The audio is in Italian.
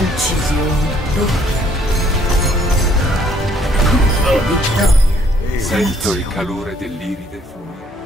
Uccisione doppia. Vittoria. Sento il calore dell'iride fulminea.